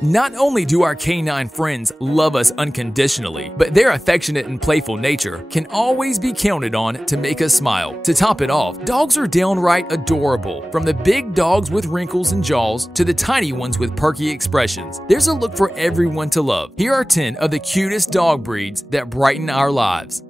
Not only do our canine friends love us unconditionally, but their affectionate and playful nature can always be counted on to make us smile. To top it off, dogs are downright adorable. From the big dogs with wrinkles and jaws to the tiny ones with perky expressions, there's a look for everyone to love. Here are 10 of the cutest dog breeds that brighten our lives.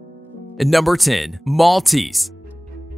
Number 10. Maltese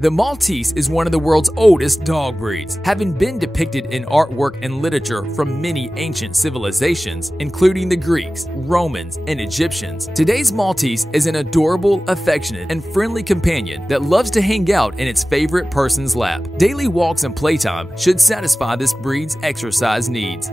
the Maltese is one of the world's oldest dog breeds, having been depicted in artwork and literature from many ancient civilizations, including the Greeks, Romans, and Egyptians. Today's Maltese is an adorable, affectionate, and friendly companion that loves to hang out in its favorite person's lap. Daily walks and playtime should satisfy this breed's exercise needs.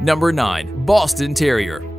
Number 9. Boston Terrier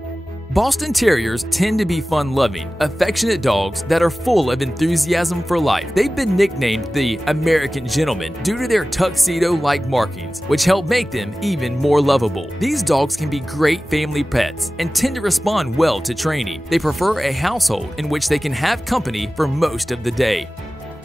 Boston Terriers tend to be fun loving, affectionate dogs that are full of enthusiasm for life. They've been nicknamed the American Gentleman due to their tuxedo like markings, which help make them even more lovable. These dogs can be great family pets and tend to respond well to training. They prefer a household in which they can have company for most of the day.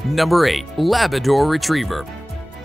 Number 8. Labrador Retriever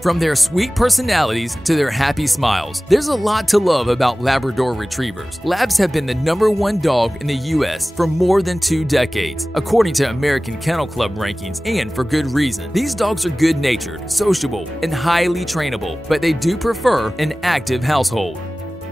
from their sweet personalities to their happy smiles, there's a lot to love about Labrador Retrievers. Labs have been the number one dog in the US for more than two decades, according to American Kennel Club rankings, and for good reason. These dogs are good natured, sociable, and highly trainable, but they do prefer an active household.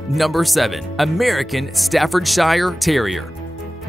Number 7. American Staffordshire Terrier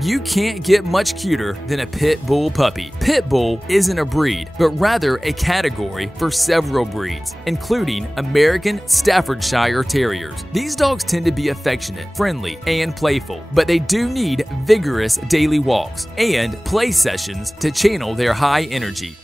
you can't get much cuter than a pit bull puppy. Pit bull isn't a breed, but rather a category for several breeds, including American Staffordshire Terriers. These dogs tend to be affectionate, friendly, and playful, but they do need vigorous daily walks and play sessions to channel their high energy.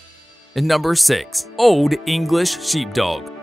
Number 6. Old English Sheepdog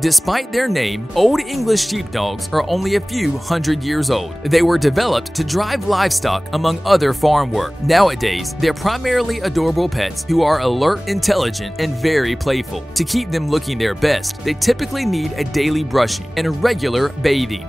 Despite their name, Old English sheepdogs are only a few hundred years old. They were developed to drive livestock among other farm work. Nowadays, they're primarily adorable pets who are alert, intelligent, and very playful. To keep them looking their best, they typically need a daily brushing and regular bathing.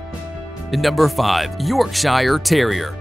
Number 5. Yorkshire Terrier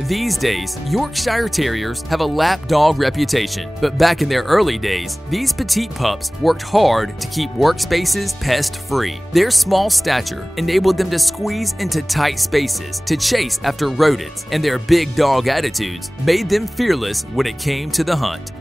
these days, Yorkshire Terriers have a lap dog reputation, but back in their early days, these petite pups worked hard to keep workspaces pest free. Their small stature enabled them to squeeze into tight spaces to chase after rodents, and their big dog attitudes made them fearless when it came to the hunt.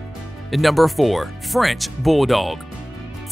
Number 4. French Bulldog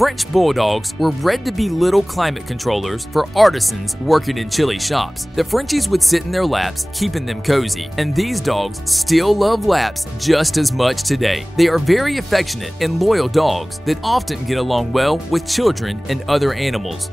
French Bulldogs were bred to be little climate controllers for artisans working in chilly shops. The Frenchies would sit in their laps, keeping them cozy, and these dogs still love laps just as much today. They are very affectionate and loyal dogs that often get along well with children and other animals.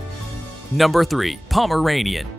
Number 3. Pomeranian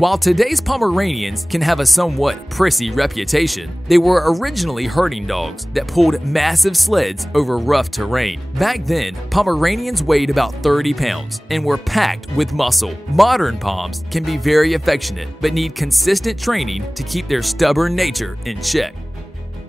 while today's Pomeranians can have a somewhat prissy reputation, they were originally herding dogs that pulled massive sleds over rough terrain. Back then, Pomeranians weighed about 30 pounds and were packed with muscle. Modern Poms can be very affectionate but need consistent training to keep their stubborn nature in check.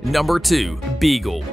Number 2. Beagle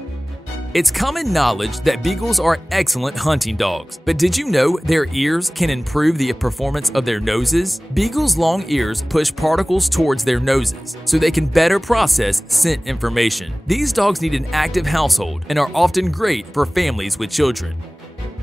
it's common knowledge that beagles are excellent hunting dogs, but did you know their ears can improve the performance of their noses? Beagles' long ears push particles towards their noses so they can better process scent information. These dogs need an active household and are often great for families with children.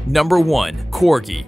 Number 1. Corgi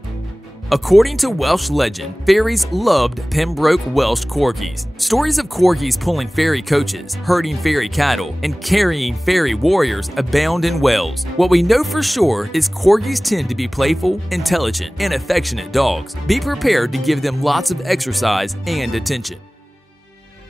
According to Welsh legend, fairies loved Pembroke Welsh corgis. Stories of corgis pulling fairy coaches, herding fairy cattle, and carrying fairy warriors abound in Wales. What we know for sure is corgis tend to be playful, intelligent, and affectionate dogs. Be prepared to give them lots of exercise and attention.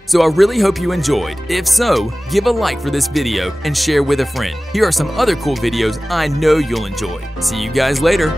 So I really hope you enjoyed. If so, give a like for this video and share with a friend. Here are some other cool videos I know you'll enjoy. See you guys later.